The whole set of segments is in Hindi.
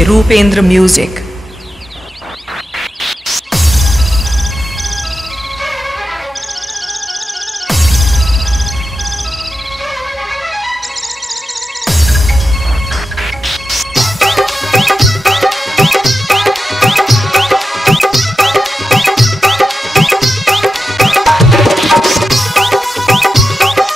रूपेंद्र म्यूज़िक।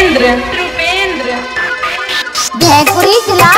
रुपेंद्र जयपुरी जिला